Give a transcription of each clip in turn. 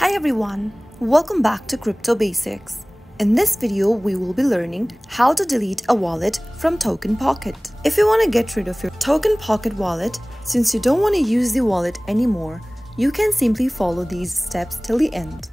Hi everyone, welcome back to Crypto Basics. In this video, we will be learning how to delete a wallet from Token Pocket. If you want to get rid of your Token Pocket wallet, since you don't want to use the wallet anymore, you can simply follow these steps till the end.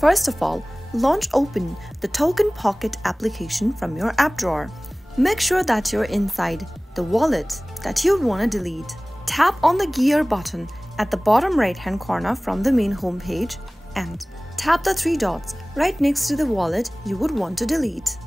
First of all, launch open the Token Pocket application from your app drawer. Make sure that you're inside the wallet that you want to delete. Tap on the gear button at the bottom right hand corner from the main homepage and tap the three dots right next to the wallet you would want to delete.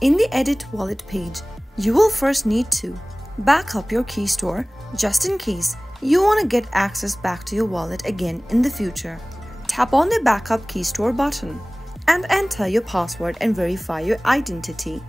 In the Edit Wallet page, you will first need to back up your key store just in case you want to get access back to your wallet again in the future. Tap on the Backup Key Store button and enter your password and verify your identity.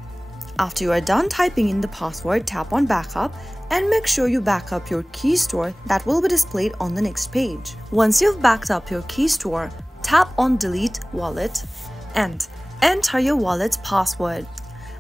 After you are done typing in the password, tap on Backup and make sure you back up your key store that will be displayed on the next page. Once you've backed up your key store, tap on Delete Wallet and enter your wallet's password.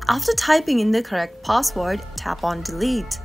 After typing in the correct password, tap on Delete.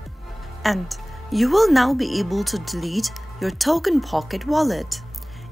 And you will now be able to delete your Token Pocket wallet.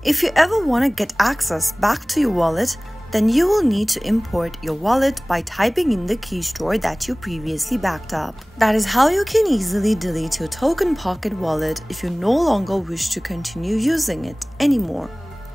If you ever want to get access back to your wallet, then you will need to import your wallet by typing in the key store that you previously backed up. That is how you can easily delete your Token Pocket wallet if you no longer wish to continue using it anymore.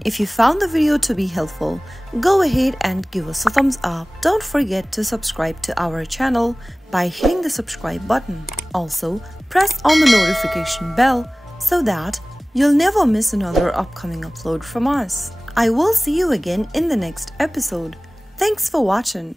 If you found the video to be helpful, go ahead and give us a thumbs up. Don't forget to subscribe to our channel by hitting the subscribe button. Also, press on the notification bell so that you'll never miss another upcoming upload from us. I will see you again in the next episode. Thanks for watching.